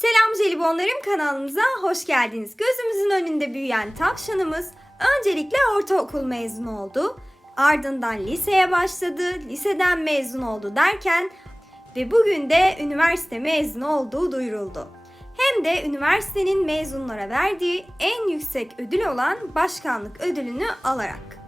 Selam jelibonlarım kanalımıza hoş geldiniz. Gözümüzün önünde büyüyen tavşanımız öncelikle ortaokul mezunu oldu. Ardından liseye başladı, liseden mezun oldu derken ve bugün de üniversite mezunu olduğu duyuruldu. Hem de üniversitenin mezunlara verdiği en yüksek ödül olan başkanlık ödülünü alarak.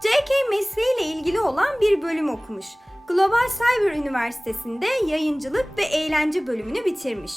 JK mesleğiyle ilgili olan bir bölüm okumuş. Global Cyber Üniversitesi'nde yayıncılık ve eğlence bölümünü bitirmiş.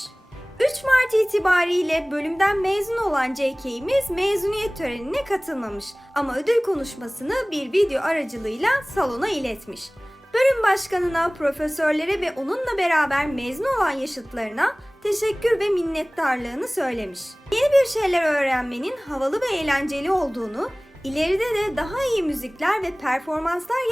3 Mart itibariyle bölümden mezun olan JK'imiz mezuniyet törenine katılmamış ama ödül konuşmasını bir video aracılığıyla salona iletmiş. Bölüm başkanına, profesörlere ve onunla beraber mezun olan yaşıtlarına teşekkür ve minnettarlığını söylemiş. Yeni bir şeyler öğrenmenin havalı ve eğlenceli olduğunu, ileride de daha iyi müzikler ve performanslar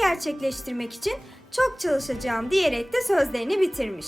gerçekleştirmek için çok çalışacağım diyerek de sözlerini bitirmiş.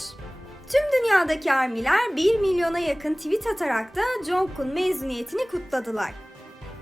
Tüm dünyadaki armiler 1 milyona yakın tweet atarak da Jungkook'un mezuniyetini kutladılar.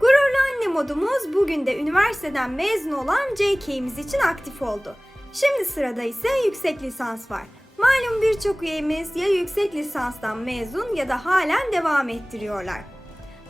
Gururlu anne modumuz bugün de üniversiteden mezun olan JK'miz için aktif oldu. Şimdi sırada ise yüksek lisans var. Malum birçok üyemiz ya yüksek lisanstan mezun ya da halen devam ettiriyorlar.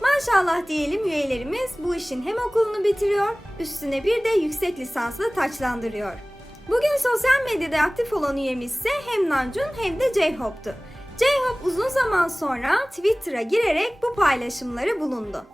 Maşallah diyelim üyelerimiz bu işin hem okulunu bitiriyor, üstüne bir de yüksek lisansla taçlandırıyor. Bugün sosyal medyada aktif olan üyemiz ise hem Namjoon hem de J-Hope'tu. J-Hope uzun zaman sonra Twitter'a girerek bu paylaşımları bulundu.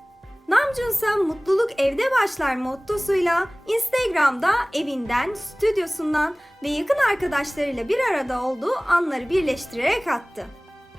Namjoon ise mutluluk evde başlar mottosuyla Instagram'da evinden, stüdyosundan ve yakın arkadaşlarıyla bir arada olduğu anları birleştirerek attı.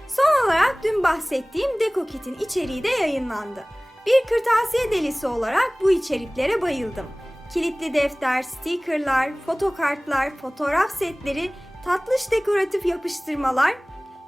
Son olarak dün bahsettiğim Deco Kit'in içeriği de yayınlandı. Bir kırtasiye delisi olarak bu içeriklere bayıldım. Kilitli defter, stickerlar, fotokartlar, fotoğraf setleri, tatlış dekoratif yapıştırmalar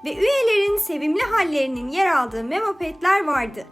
ve üyelerin sevimli hallerinin yer aldığı memopetler vardı.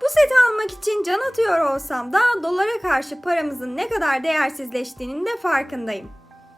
Bu seti almak için can atıyor olsam da dolara karşı paramızın ne kadar değersizleştiğinin de farkındayım.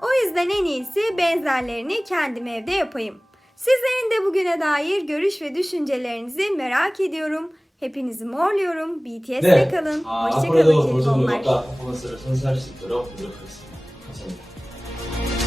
O yüzden en iyisi benzerlerini kendim evde yapayım. Sizlerin de bugüne dair görüş ve düşüncelerinizi merak ediyorum. Hepinizi morluyorum. BTS'le 네. kalın. Hoşçakalın. 앞으로도 보조금 과 홍보물을 선사할 수 있도록 노력하겠습니다. 감사합니다.